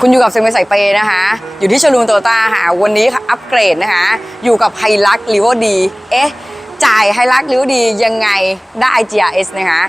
คุณอยู่กับเซมิไซเปนะคะ อยู่ที่ชลูมโตโยต้าค่ะ วันนี้ค่ะอัปเกรดนะคะ อยู่กับไฮลักลิเวอร์ดี เอ๊ะ จ่ายไฮลักลิเวอร์ดียังไงได้ GRS นะคะ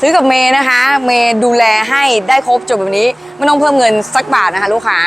ซื้อกับเมย์นะคะ เมย์ดูแลให้ได้ครบจบแบบนี้ ไม่ต้องเพิ่มเงินสักบาทนะคะลูกค้า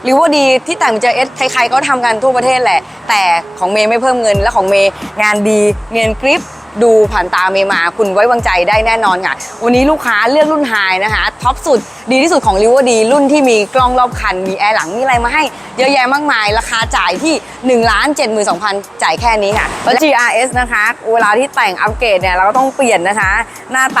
ลิเวอร์ดีที่แต่ง GRS ใครๆก็ทำกันทั่วประเทศแหละ แต่ของเมย์ไม่เพิ่มเงินและของเมย์งานดีเนียนกริป ดูผ่านตาเมมาคุณไว้วางใจได้แน่นอนค่ะ วันนี้ลูกค้าเลือกรุ่นไฮนะคะท็อปสุดดีที่สุดของ r ิ v ว r ดีรุ่นที่มีกล้องรอบคัน มีแอร์หลังมีอะไรมาให้เยอะแยะมากมาย ราคาจ่ายที่1 7 2 0 0 0จ่ายแค่นี้ค่ะแล้ว GRS นะคะ เวลาที่แต่งอัปเกรดเนี่ยเราก็ต้องเปลี่ยนนะคะ หน้าต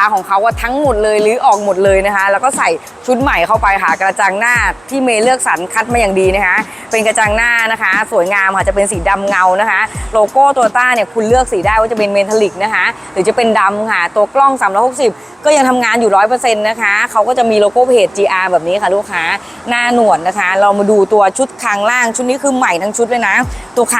าของเขาว่าทั้งหมดเลยหรือออกหมดเลยนะคะ แล้วก็ใส่ชุดใหม่เข้าไปค่ะกระจังหน้าที่เมย์เลือกสรรคัดมาอย่างดีนะคะ เป็นกระจังหน้านะคะ สวยงามค่ะจะเป็นสีดำเงานะคะ โลโก้โตโยต้าเนี่ยคุณเลือกสีได้ว่าจะเป็นเมทัลลิกนะคะ หรือจะเป็นดำค่ะตัวกล้อง 360 ก็ยังทำงานอยู่ 100%นะคะเขาก็จะมีโลโก้เพจ GR แบบนี้ค่ะลูกค้าหน้าหนวดนะคะ เรามาดูตัวชุดคางล่างชุดนี้คือใหม่ทั้งชุดเลยนะ ตัวค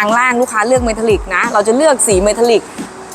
างล่างลูกค้าเลือกเมทัลลิกนะ เราจะเลือกสีเมทัลลิก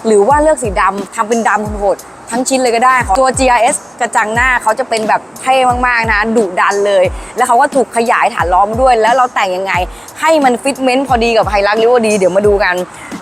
หรือว่าเลือกสีดำทำเป็นดำโหดทั้งชิ้นเลยก็ได้ตัว GRS กระจังหน้าเขาจะเป็นแบบเท่มาก ๆ นะดุดันเลย แล้วเขาก็ถูกขยายฐานล้อมด้วยแล้วเราแต่งยังไง ให้มันฟิตเมนต์พอดีกับไฮรักลิเวอร์ดี เดี๋ยวมาดูกัน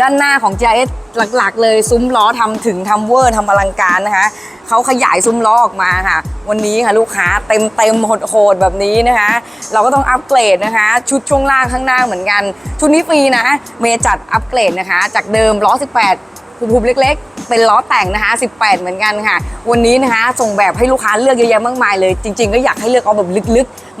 ด้านหน้าของ GRS หลักๆ เลยซุ้มล้อทำถึงทำเวอร์ทำอลังการนะคะเขาขยายซุ้มล้อออกมาค่ะ วันนี้ค่ะลูกค้าเต็มเต็มๆโหดๆแบบนี้นะคะ เราก็ต้องอัปเกรดนะคะ ชุดช่วงล่างข้างหน้าเหมือนกัน ชุดนี้ฟรีนะ เมย์จัดอัปเกรดนะคะ จากเดิมล้อ 18ภูมิเล็กๆ เป็นล้อแต่งนะคะ 18 เหมือนกันค่ะ วันนี้นะคะ ส่งแบบให้ลูกค้าเลือกเยอะแยะมากมายเลย จริง ๆ ก็อยากให้เลือกเอาแบบลึกๆ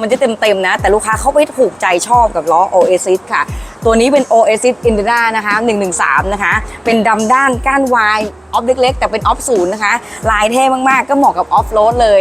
มันจะเต็มๆนะ แต่ลูกค้าเขาไปถูกใจชอบกับล้อ Oasis ค่ะ ตัวนี้เป็น Oasis Indiana นะคะ 113 นะคะ เป็นดำด้านก้านวายออฟเล็กๆ แต่เป็นออฟศูนย์นะคะ ลายเท่มากๆ ก็เหมาะกับออฟโรดเลย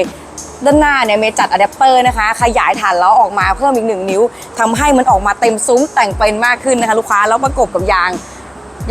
ด้านหน้าเนี่ยเมจัดอะแดปเตอร์นะคะ ขยายฐานล้อออกมาเพิ่มอีกหนึ่งนิ้วทำให้มันออกมาเต็มซุ้มแต่งเป็นมากขึ้นนะคะลูกค้าแล้วประกบกับยาง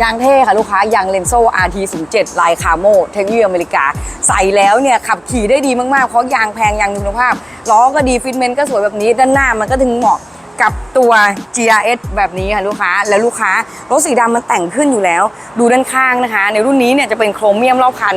ยางเท่ค่ะลูกค้ายางเลนโซ่ RT07 ลายคาโมเทคโนโลยีอเมริกา ใส่แล้วเนี่ยขับขี่ได้ดีมากๆ เพราะยางแพงยางมีคุณภาพล้อก็ดีฟิตเมนต์ก็สวยแบบนี้ด้านหน้ามันก็ถึงเหมาะ กับตัว GRS แบบนี้ค่ะลูกค้า แล้วลูกค้ารถสีดำมันแต่งขึ้นอยู่แล้ว ดูด้านข้างนะคะ ในรุ่นนี้เนี่ยจะเป็นโครเมียมรอบคัน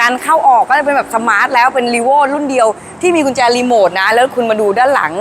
การเข้าออกก็จะเป็นแบบสมาร์ทแล้วเป็นรีโวรุ่นเดียวที่มีกุญแจรีโมทนะ แล้วคุณมาดูด้านหลัง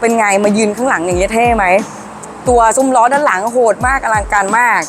เป็นไงมายืนข้างหลังอย่างนี้เท่ไหม ตัวซุ้มล้อด้านหลังโหดมากอลังการมาก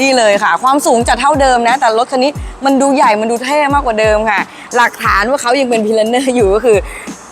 นี่เลยค่ะ ความสูงจะเท่าเดิมนะ แต่รถคันนี้มันดูใหญ่มันดูเท่มากกว่าเดิมค่ะ หลักฐานว่าเขายังเป็นพิลเนอร์อยู่ก็คือ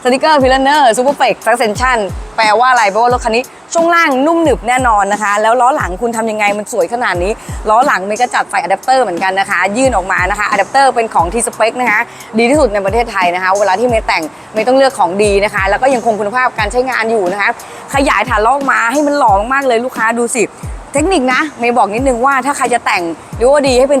สติกเกอร์พิลเนอร์ซูเปอร์เฟกซักเซนชั่นแปลว่าอะไรแปลว่ารถคันนี้ช่วงล่างนุ่มหนึบแน่นอนนะคะ แล้วล้อหลังคุณทำยังไงมันสวยขนาดนี้ล้อหลังมย์ก็จัดใส่อะแดปเตอร์เหมือนกันนะคะ ยื่นออกมานะคะอะแดปเตอร์เป็นของทีสเปคนะคะ ดีที่สุดในประเทศไทยนะคะ เวลาที่เมย์แต่งเมย์ต้องเลือกของดีนะคะ แล้วก็ยังคงคุณภาพการใช้งานอยู่นะคะ ขยายฐานล้อมาให้มันหล่อมากๆเลยลูกค้าดูสิเทคนิคนะเมย์บอกนิดนึงว่าถ้าใครจะแต่งหรือว่าดีให้เป็น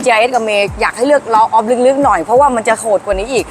GIS กับเมย์อยากให้เลือกล้อออฟลึกๆหน่อยเพราะว่ามันจะโหดกว่านี้อีก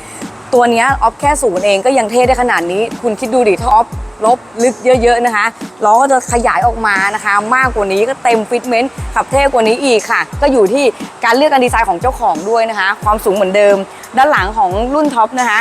ตัวนี้ออฟแค่ศูนย์เองก็ยังเท่ได้ขนาดนี้ คุณคิดดูดิถ้าออฟลบลึกเยอะ ๆ นะคะล้อก็จะขยายออกมานะคะ มากกว่านี้ก็เต็มฟิตเมนต์ขับเท่กว่านี้อีกค่ะ ก็อยู่ที่การเลือกการดีไซน์ของเจ้าของด้วยนะคะ ความสูงเหมือนเดิม ด้านหลังของรุ่นท็อปนะคะ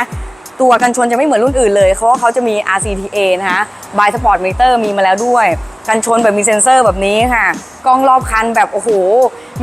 ตัวกันชนจะไม่เหมือนรุ่นอื่นเลยเพราะว่าเขาจะมี RCTA นะคะ By Sport Meter มีมาแล้วด้วย กันชนแบบมีเซ็นเซอร์แบบนี้ค่ะ กล้องรอบคันแบบโอ้โห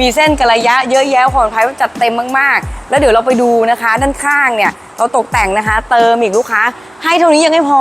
มีเส้นกระยะเยอะแยะความปลอดภัยจัดเต็มมากๆ แล้วเดี๋ยวเราไปดูนะคะ ด้านข้างเนี่ยเราตกแต่งนะคะ เติมอีกลูกค้า ให้เท่านี้ยังไม่พอ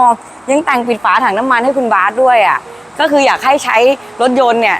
ยังแต่งปิดฝาถังน้ำมันให้คุณบาสด้วยอะก็คืออยากให้ใช้รถยนต์เนี่ย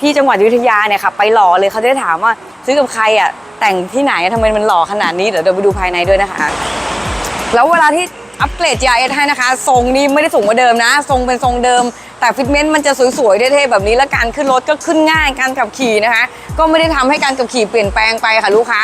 ที่จังหวัดอยุธยาเนี่ยขับไปหล่อเลยเขาจะได้ถามว่าซื้อกับใครอะแต่งที่ไหนทำไมมันหล่อขนาดนี้เดี๋ยวเราไปดูภายในด้วยนะคะ แล้วเวลาที่อัปเกรด GRS ให้นะคะ ทรงนี้ไม่ได้สูงกว่าเดิมนะ ทรงเป็นทรงเดิม แต่ฟิตเมนต์มันจะสวยๆเท่ๆแบบนี้ แล้วการขึ้นรถก็ขึ้นง่ายการขับขี่นะคะ ก็ไม่ได้ทำให้การขับขี่เปลี่ยนแปลงไปค่ะลูกค้า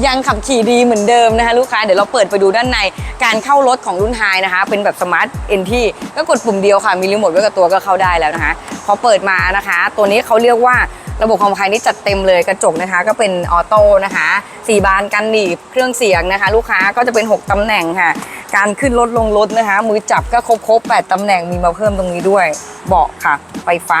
ยังขับขี่ดีเหมือนเดิมนะคะ ลูกค้าเดี๋ยวเราเปิดไปดูด้านใน การเข้ารถของรุ่นไฮนะคะ เป็นแบบสมาร์ทเอนที่ก็กดปุ่มเดียวค่ะมีรีโมทไว้กับตัวก็เข้าได้แล้วนะคะ พอเปิดมานะคะ ตัวนี้เขาเรียกว่า ระบบความปลอดภัยนี่จัดเต็มเลยกระจกนะคะ ก็เป็นออโต้นะคะสี่บานกันหนีบเครื่องเสียงนะคะ ลูกค้าก็จะเป็น 6ตำแหน่งค่ะ การขึ้นรถลงรถนะคะ มือจับก็ครบครบ8ตำแหน่งมีมาเพิ่มตรงนี้ด้วยเบาะค่ะ ไฟฟ้า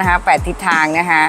นะคะ8ทิศทางนะคะ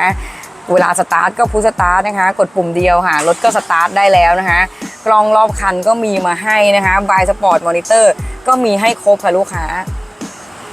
เวลาสตาร์ทก็พุชสตาร์ทนะคะ กดปุ่มเดียวค่ะ รถก็สตาร์ทได้แล้วนะคะ กล้องรอบคันก็มีมาให้นะคะบายสปอร์ตมอนิเตอร์ก็มีให้ครบค่ะลูกค้า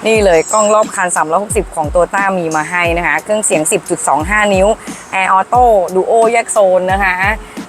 นี่เลยกล้องรอบคัน 360 ของโตต้ามีมาให้นะคะ เครื่องเสียง 10.25 นิ้ว Air Auto Duo แยกโซนนะคะ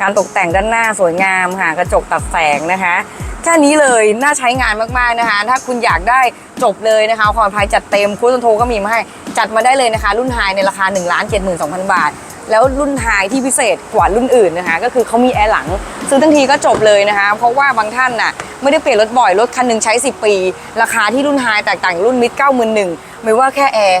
การตกแต่งด้านหน้าสวยงามค่ะ กระจกตัดแสงนะคะแค่นี้เลยน่าใช้งานมากๆนะคะ ถ้าคุณอยากได้จบเลยนะคะความภัยจัดเต็มคูณโทรก็มีมาให้ จัดมาได้เลยนะคะ รุ่นไฮในราคา 1 7 2 0 0 0 บาท แล้วรุ่นไฮที่พิเศษกว่ารุ่นอื่นนะคะ ก็คือเขามีแอร์หลัง ซื้อทั้งทีก็จบเลยนะคะ เพราะว่าบางท่านน่ะไม่ได้เปลี่ยนรถบ่อย รถคันหนึ่งใช้ 10 ปี ราคาที่รุ่นไฮแตกต่างรุ่นมิดเก้าหมื่นหนึ่งไม่ว่าแค่แอร์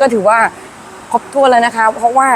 ก็ถือว่าครบถ้วนแล้วนะคะ เพราะว่า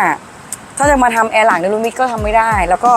ถ้าจะมาทำแอร์หลังในรุ่นมิดก็ทำไม่ได้ แล้วก็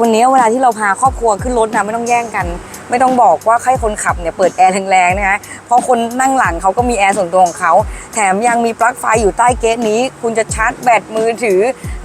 วันนี้เวลาที่เราพาครอบครัวขึ้นรถนะไม่ต้องแย่งกัน ไม่ต้องบอกว่าใครคนขับเนี่ยเปิดแอร์แรงๆนะคะเพราะคนนั่งหลังเขาก็มีแอร์ส่วนตัวของเขาแถมยังมีปลั๊กไฟอยู่ใต้เกตนี้ คุณจะชาร์จแบตมือถือ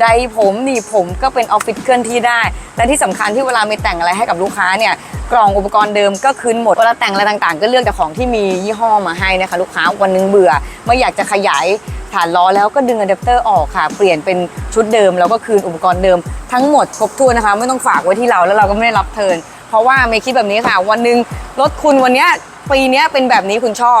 ใดผมหนีผมก็เป็นออฟฟิศเคลื่อนที่ได้ และที่สำคัญที่เวลามีแต่งอะไรให้กับลูกค้าเนี่ยกล่องอุปกรณ์เดิมก็คืนหมดเวลาแต่งอะไรต่างๆ ก็เลือกแต่ของที่มียี่ห้อมาให้นะคะลูกค้าวันหนึงเบื่อ ไม่อยากจะขยายฐานล้อแล้วก็ดึงอะแดปเตอร์ออกค่ะ เปลี่ยนเป็นชุดเดิมแล้วก็คืนอุปกรณ์เดิม ทั้งหมดครบถ้วนนะคะ ไม่ต้องฝากไว้ที่เราแล้วเราก็ไม่ได้รับเทิร์น เพราะว่าเมย์คิดแบบนี้ค่ะ วันหนึ่งรถคุณวันนี้ ปีนี้เป็นแบบนี้คุณชอบ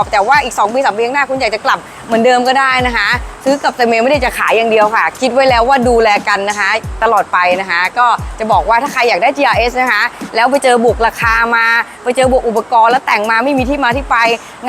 แต่ว่าอีก 2 ปีสามปีข้างหน้าคุณอยากจะกลับเหมือนเดิมก็ได้นะคะ ซื้อกับแต่เมไม่ได้จะขายอย่างเดียวค่ะ คิดไว้แล้วว่าดูแลกันนะคะ ตลอดไปนะคะ ก็จะบอกว่าถ้าใครอยากได้ GRS นะคะ แล้วไปเจอบวกราคามา ไปเจอบวกอุปกรณ์แล้วแต่งมาไม่มีที่มาที่ไป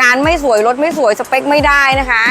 งานไม่สวยรถไม่สวยสเปคไม่ได้นะคะ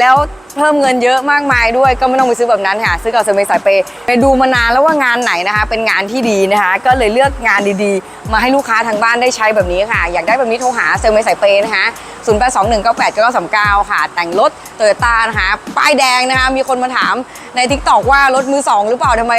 แล้วเพิ่มเงินเยอะมากมายด้วยก็ไม่ต้องไปซื้อแบบนั้นค่ะ ซื้อกับเซเมย์สายเปไปดูมานานแล้วว่างานไหนนะคะ เป็นงานที่ดีนะคะ ก็เลยเลือกงานดีๆ มาให้ลูกค้าทางบ้านได้ใช้แบบนี้ค่ะ อยากได้แบบนี้โทรหาเซอร์เมสายเปย์นะคะ0 8 2 1 9 8 9 3 9 ค่ะ แต่งรถโตโยต้านะคะป้ายแดงนะคะ มีคนมาถามในทิกตอกว่ารถมือสองหรือเปล่าทำไม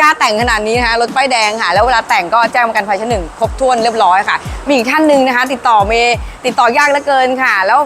กล้าแต่งขนาดนี้นะคะรถป้ายแดงค่ะ แล้วเวลาแต่งก็แจ้งประกันภัยชั้นหนึ่งครบถ้วนเรียบร้อยค่ะ มีอีกท่านหนึ่งนะคะ ติดต่อเมย์ติดต่อยากเหลือเกินค่ะ แล้ว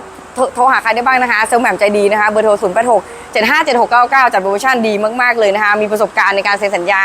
โทรหาใครได้บ้างนะคะเซลลแหม่มใจดีนะคะเบอร์โทร 0 8 6 7 5 7 6 9 9 จัดโปรโมชั่นดีมาก ๆ เลยนะคะ มีประสบการณ์ในการเซ็นสัญญา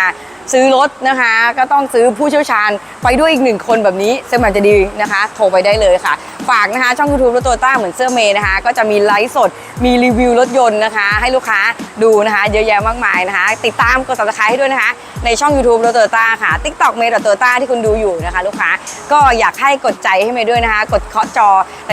ซื้อรถนะคะ ก็ต้องซื้อผู้เชี่ยวชาญไปด้วยอีกหนึ่งคนแบบนี้เซลลแหม่มใจดีนะคะ โทรไปได้เลยค่ะ ฝากนะคะ ช่อง YouTube รถโตต้าเหมือนเสื้อเมย์นะคะ ก็จะมีไลฟ์สดมีรีวิวรถยนต์นะคะ ให้ลูกค้าดูนะคะ เยอะแยะมากมายนะคะ ติดตามกด subscribe ให้ด้วยนะคะ ในช่อง YouTube รถโตต้าค่ะ TikTok เมย์โตโยต้าที่คุณดูอยู่นะคะ ลูกค้าก็อยากให้กดใจให้เมย์ด้วยนะคะ กดเคาะจอ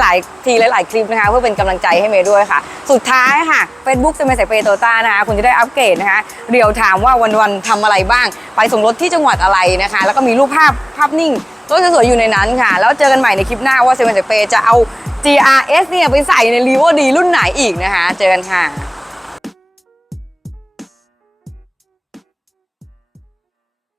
หลาย ๆ ทีหลาย ๆ คลิปนะคะ เพื่อเป็นกำลังใจให้เมย์ด้วยค่ะ สุดท้ายค่ะ Facebook เซมย์สายเปย์โตต้านะคะคุณจะได้อัปเกรดนะคะเรียวถามว่าวัน ๆทำอะไรบ้าง ไปส่งรถที่จังหวัดอะไรนะคะ แล้วก็มีรูปภาพภาพนิ่ง รถสวยๆอยู่ในนั้นค่ะ แล้วเจอกันใหม่ในคลิปหน้าว่าเซเว่นเปจะเอา GRS เนี่ยไปใส่ในรีโวดีรุ่นไหนอีกนะคะ เจอกันค่ะ